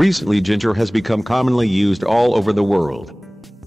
Recently ginger has become commonly used all over the world.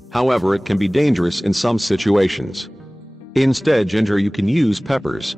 However it can be dangerous in some situations. Instead ginger you can use peppers.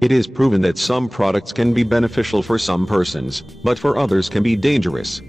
It is proven that some products can be beneficial for some persons, but for others can be dangerous.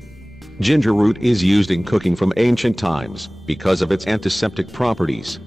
Ginger root is used in cooking from ancient times, because of its antiseptic properties.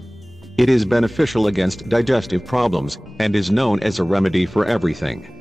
It is beneficial against digestive problems, and is known as a remedy for everything.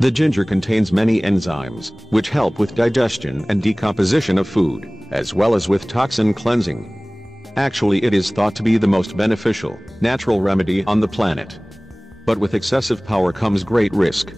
The ginger contains many enzymes, which help with digestion and decomposition of food, as well as with toxin cleansing. Actually it is thought to be the most beneficial, natural remedy on the planet. But with excessive power comes great risk.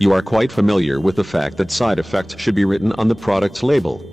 You are quite familiar with the fact that side effects should be written on the product's label.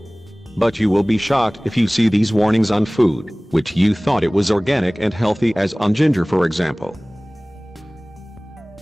But you will be shocked if you see these warnings on food, which you thought it was organic and healthy as on ginger for example.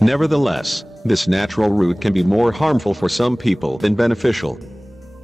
Nevertheless, this natural root can be more harmful for some people than beneficial.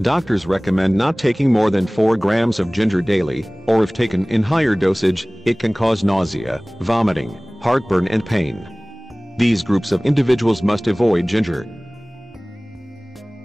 Doctors recommend not taking more than 4 grams of ginger daily, or if taken in higher dosage, it can cause nausea, vomiting, heartburn and pain. These groups of individuals must avoid ginger.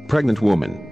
Pregnant woman.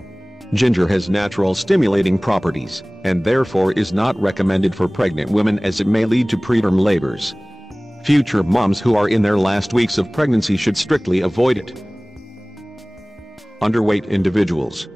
Ginger has natural stimulating properties, and therefore is not recommended for pregnant women as it may lead to preterm labors. Future moms who are in their last weeks of pregnancy should strictly avoid it. Underweight individuals.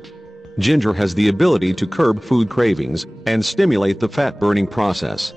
Ginger has the ability to curb food cravings and stimulate the fat-burning process.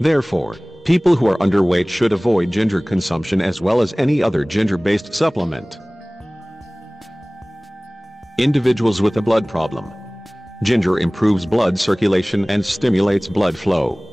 Therefore, people who are underweight should avoid ginger consumption as well as any other ginger-based supplement. Individuals with a blood problem. Ginger improves blood circulation and stimulates blood flow.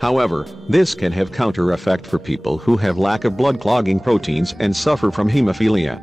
However, this can have counter effect for people who have lack of blood clogging proteins and suffer from hemophilia.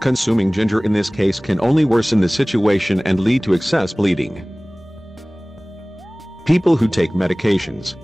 Consuming ginger in this case can only worsen the situation and lead to excess bleeding. People who take medications.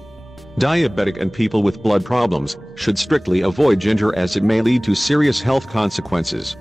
Diabetic and people with blood problems should strictly avoid ginger as it may lead to serious health consequences.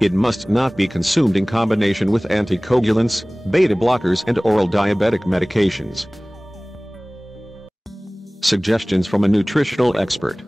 It must not be consumed in combination with anticoagulants, beta blockers and oral diabetic medications. Suggestions from a nutritional expert.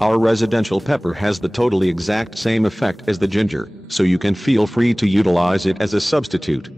Our residential pepper has the totally exact same effect as the ginger, so you can feel free to utilize it as a substitute.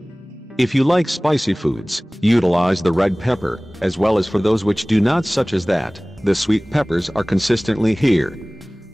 If you like spicy foods, utilize the red pepper, as well as for those which do not such as that, the sweet peppers are consistently here.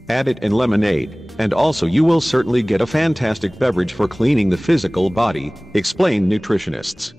Add it in lemonade, and also you will certainly get a fantastic beverage for cleaning the physical body, explain nutritionists.